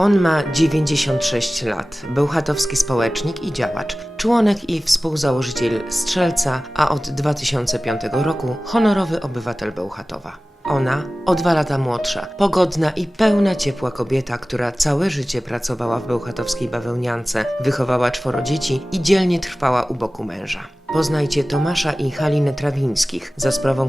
On ma 96 lat, bełchatowski społecznik i działacz, członek i współzałożyciel Strzelca, a od 2005 roku honorowy obywatel Bełchatowa. Ona, o dwa lata młodsza, pogodna i pełna ciepła kobieta, która całe życie pracowała w bełchatowskiej bawełniance, wychowała czworo dzieci i dzielnie trwała u boku męża. Poznajcie Tomasza i Halinę Trawińskich, za sprawą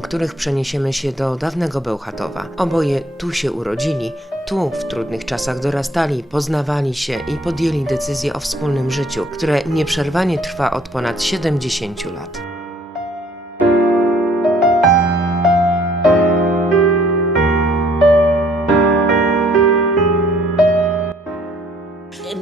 których przeniesiemy się do dawnego Bełchatowa. Oboje tu się urodzili, tu w trudnych czasach dorastali, poznawali się i podjęli decyzję o wspólnym życiu, które nieprzerwanie trwa od ponad 70 lat.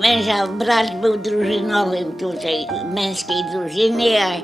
Męża brat był drużynowym tutaj, męskiej drużyny, a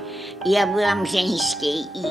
ja byłam żeńskiej. I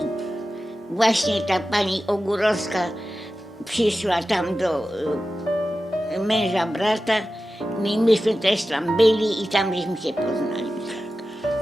właśnie ta pani Ogórowska przyszła tam do y, męża brata, no i myśmy też tam byli i tam żeśmy się poznali.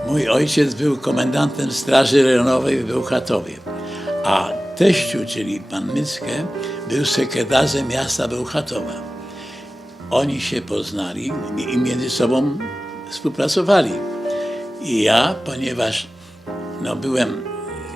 Mój ojciec był komendantem Straży Rejonowej w Bełchatowie, a teściu, czyli pan Myckę, był sekretarzem miasta Bełchatowa. Oni się poznali i między sobą współpracowali. I ja, ponieważ no, byłem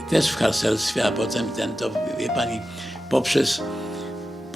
też w harcerstwie, a potem ten, to wie pani, poprzez,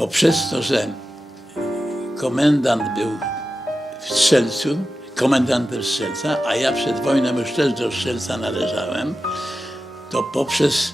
poprzez to, że komendant był w Strzelcu, komendantem Strzelca, a ja przed wojną już też do Strzelca należałem, to poprzez,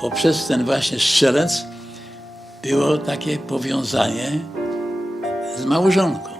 poprzez ten właśnie Strzelec było takie powiązanie z małżonką.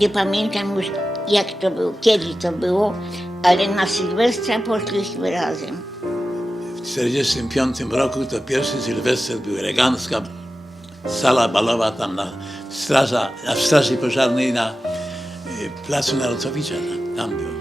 Nie pamiętam już jak to było, kiedy to było, ale na Sylwestra poszliśmy razem. W 1945 roku to pierwszy Sylwester był elegancka sala balowa tam na, straża, na Straży Pożarnej na y, Placu Narutowicza. Tam, tam był.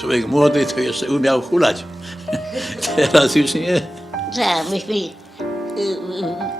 Człowiek młody to jeszcze umiał hulać. Teraz już nie. Tak, myśmy y, y,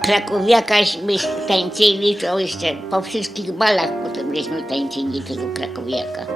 krakowiakaśmy tańczyli, to jeszcze po wszystkich balach potem żeśmy tańczyli tego krakowiaka.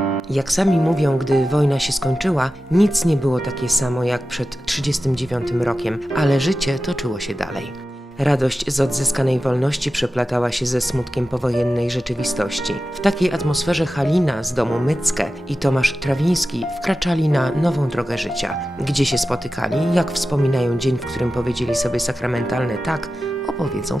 Jak sami mówią, gdy wojna się skończyła, nic nie było takie samo jak przed 39 rokiem, ale życie toczyło się dalej. Radość z odzyskanej wolności przeplatała się ze smutkiem powojennej rzeczywistości. W takiej atmosferze Halina z domu Myckę i Tomasz Trawiński wkraczali na nową drogę życia. Gdzie się spotykali, jak wspominają dzień, w którym powiedzieli sobie sakramentalne tak, opowiedzą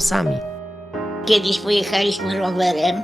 sami. Kiedyś pojechaliśmy rowerem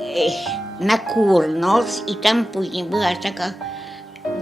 eh, na Kurnos i tam później była taka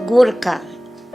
górka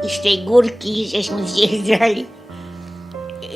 i z tej górki żeśmy zjeżdżali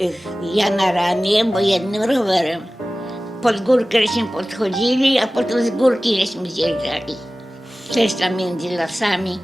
eh, ja na ramię, bo jednym rowerem. Pod górkę żeśmy podchodzili, a potem z górki żeśmy zjeżdżali. Też tam między lasami.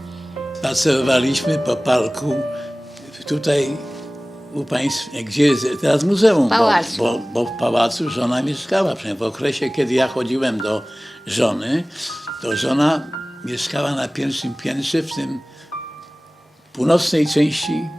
Spacerowaliśmy po parku tutaj u państwa, gdzie jest teraz muzeum, bo, Pałacu. bo, bo w pałacu żona mieszkała. Przynajmniej w okresie, kiedy ja chodziłem do żony, to żona mieszkała na pierwszym piętrze w tym północnej części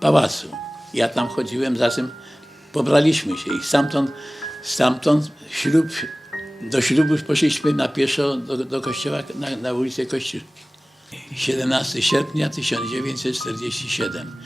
pałacu. Ja tam chodziłem, zatem pobraliśmy się i stamtąd, stamtąd ślub, do ślubu poszliśmy na pieszo do, do kościoła na, na ulicę Kościuszki. 17 sierpnia 1947.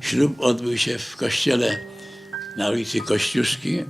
Ślub odbył się w kościele na ulicy Kościuszki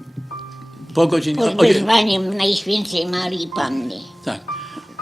po godzinie... Pod wezwaniem Najświętszej Marii Panny. tak.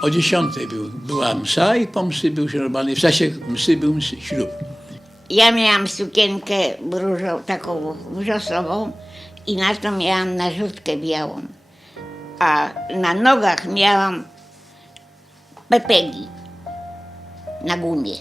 O 10 był, była msza i po mszy był się normalny. W czasie mszy był mszy, ślub. Ja miałam sukienkę różową, taką wrzosową i na to miałam narzutkę białą. A na nogach miałam pepegi na gumie.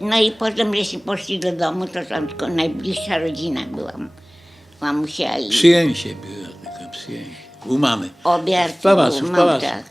No i potem, żeśmy poszli do domu, to tam tylko najbliższa rodzina była. Mamusia i Przyjęcie było, tylko przyjęcie. U mamy. obiad. W pałacu, w pałacu. Tak.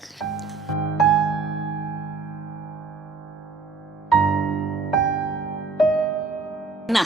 No.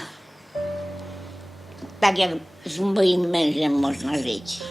Tak jak z moim mężem można żyć.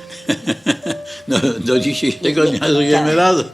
No, do dzisiejszego dnia żyjemy Tak. razem.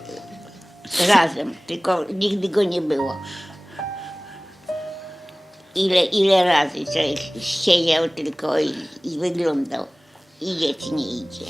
Razem, tylko nigdy go nie było. Ile, ile razy człowiek siedział tylko i, i wyglądał. Idzie czy nie idzie.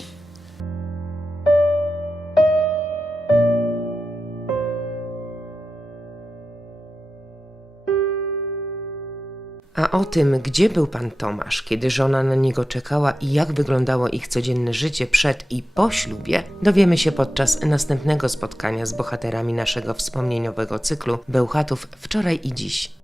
O tym, gdzie był pan Tomasz, kiedy żona na niego czekała i jak wyglądało ich codzienne życie przed i po ślubie, dowiemy się podczas następnego spotkania z bohaterami naszego wspomnieniowego cyklu Bełchatów wczoraj i dziś.